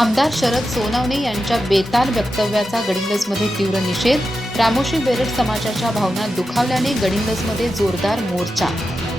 आमदार शरद सोनवणे यांच्या बेताल वक्तव्याचा गडिंगजमध्ये तीव्र निषेध रामोशी बेरड समाजाच्या भावना दुखावल्याने गडिंगजमध्ये जोरदार मोर्चा.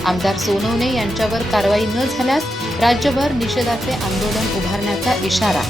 आमदार सोनवणे यांच्यावर कारवाई न झाल्यास राज्यभर निषेधाचे आंदोलन उभारण्याचा इशारा.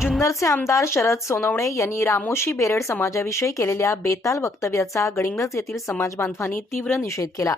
जुन्नरचे आमदार शरद सोनवणे यांनी रामोशी बेरड समाजाविषयी केलेल्या बेताल वक्तव्याचा गडिंगज येथील समाज बांधवांनी तीव्र निषेध केला.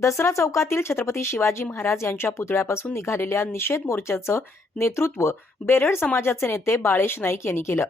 दसरा चौकातील छत्रपती शिवाजी महाराज यांच्या पुतळ्यापासून निघालेल्या निषेध मोर्चाचं नेतृत्व बेरड समाजाचे नेते बाळेश नाईक यांनी केलं.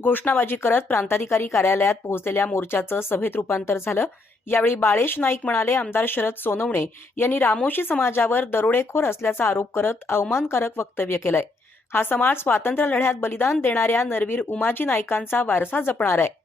घोषणाबाजी करत प्रांताधिकारी कार्यालयात पोहोचलेल्या मोर्चाचं सभेत रूपांतर झालं. यावेळी बाळेश नाईक म्हणाले आमदार शरद सोनवणे यांनी रामोशी समाजावर दरोडेखोर असल्याचा आरोप करत अवमानकारक वक्तव्य केलंय. हा समाज स्वातंत्र्य लढ्यात बलिदान देणाऱ्या नरवीर उमाजी नाईकांचा वारसा जपणार आहे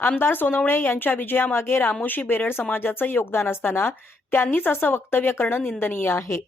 आमदार सोनवणे यांच्या विजयामागे रामोशी बेरड समाजाचं योगदान असताना त्यांनीच असं वक्तव्य करणं निंदनीय आहे.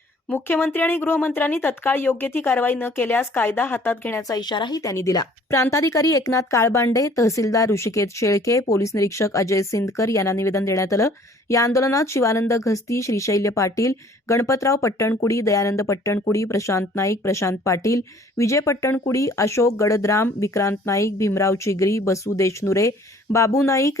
मुख्यमंत्री आणि गृहमंत्र्यांनी तत्काळ योग्य ती कारवाई न केल्यास कायदा हातात घेण्याचा इशाराही त्यांनी दिला. प्रांताधिकारी एकनाथ काळबांडे तहसीलदार ऋषिकेत शेळके पोलीस निरीक्षक अजय सिंदकर यांना निवेदन देण्यात आलं. या आंदोलनात शिवानंद घस्ती श्रीशैल्य पाटील गणपतराव पट्टणकुडी दयानंद पट्टणकुडी प्रशांत नाईक प्रशांत पाटील विजय पट्टणकुडी अशोक गडदराम विक्रांत नाईक भीमराव चिगरी बसू देशनुरे बाबू नाईक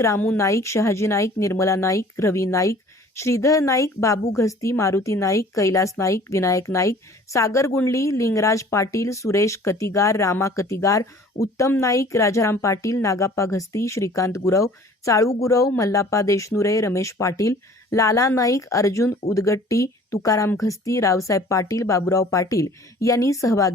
रामू नाईक शहाजी नाईक निर्मला नाईक रवी नाईक श्रीधर नाईक बाबू घस्ती मारुती नाईक कैलास नाईक विनायक नाईक सागर गुंडली लिंगराज पाटील सुरेश कतिगार रामा कतिगार उत्तम नाईक राजाराम पाटील नागाप्पा घस्ती श्रीकांत गुरव चाळू गुरव मल्लाप्पा देशनुरे रमेश पाटील लाला नाईक अर्जुन उदगट्टी तुकाराम घस्ती रावसाहेब पाटील बाबूराव पाटील यांनी सहभाग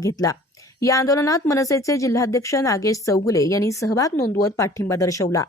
घेतला. या आंदोलनात मनसेचे जिल्हाध्यक्ष नागेश चौगुले यांनी सहभाग नोंदवत पाठिंबा दर्शवला.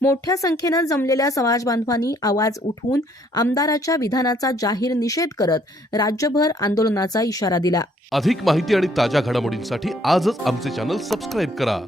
मोठ्या संख्येनं जमलेल्या समाज बांधवांनी आवाज उठवून आमदाराच्या विधानाचा जाहीर निषेध करत राज्यभर आंदोलनाचा इशारा दिला. अधिक माहिती आणि ताज्या घडामोडींसाठी आजच आमचे चॅनल सबस्क्राईब करा.